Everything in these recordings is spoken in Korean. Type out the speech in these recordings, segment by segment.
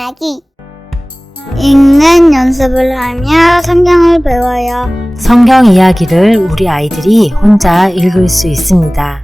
이야기. 읽는 연습을 하며 성경을 배워요. 성경 이야기를 우리 아이들이 혼자 읽을 수 있습니다.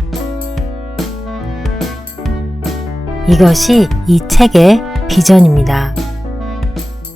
이것이 이 책의 비전입니다.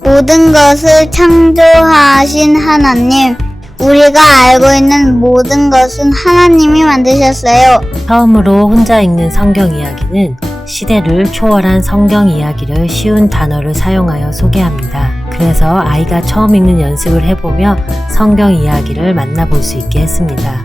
모든 것을 창조하신 하나님. 우리가 알고 있는 모든 것은 하나님이 만드셨어요. 처음으로 혼자 읽는 성경 이야기는 시대를 초월한 성경 이야기를 쉬운 단어를 사용하여 소개합니다. 그래서 아이가 처음 읽는 연습을 해보며 성경 이야기를 만나볼 수 있게 했습니다.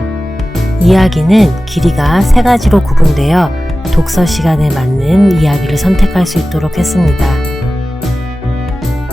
이야기는 길이가 세 가지로 구분되어 독서 시간에 맞는 이야기를 선택할 수 있도록 했습니다.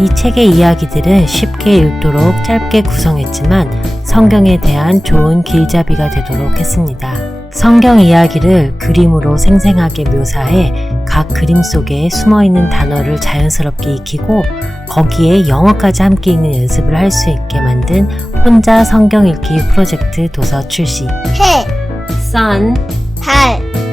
이 책의 이야기들은 쉽게 읽도록 짧게 구성했지만 성경에 대한 좋은 길잡이가 되도록 했습니다. 성경 이야기를 그림으로 생생하게 묘사해 각 그림 속에 숨어 있는 단어를 자연스럽게 익히고 거기에 영어까지 함께 읽는 연습을 할 수 있게 만든 혼자 성경 읽기 프로젝트 도서 출시. 해, Sun, 달,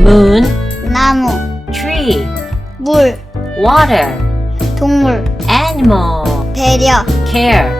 Moon, 나무, Tree, 물, Water, 동물, Animal, 배려, Care,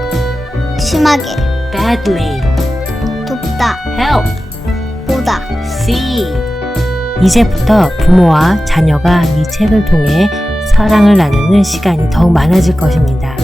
심하게, Badly, 돕다, Help, 보다. See. 이제부터 부모와 자녀가 이 책을 통해 사랑을 나누는 시간이 더욱 많아질 것입니다.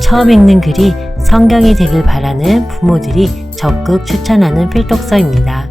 처음 읽는 글이 성경이 되길 바라는 부모들이 적극 추천하는 필독서입니다.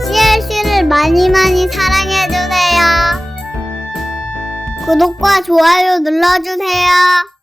CLC를 많이 많이 사랑해주세요. 구독과 좋아요 눌러주세요.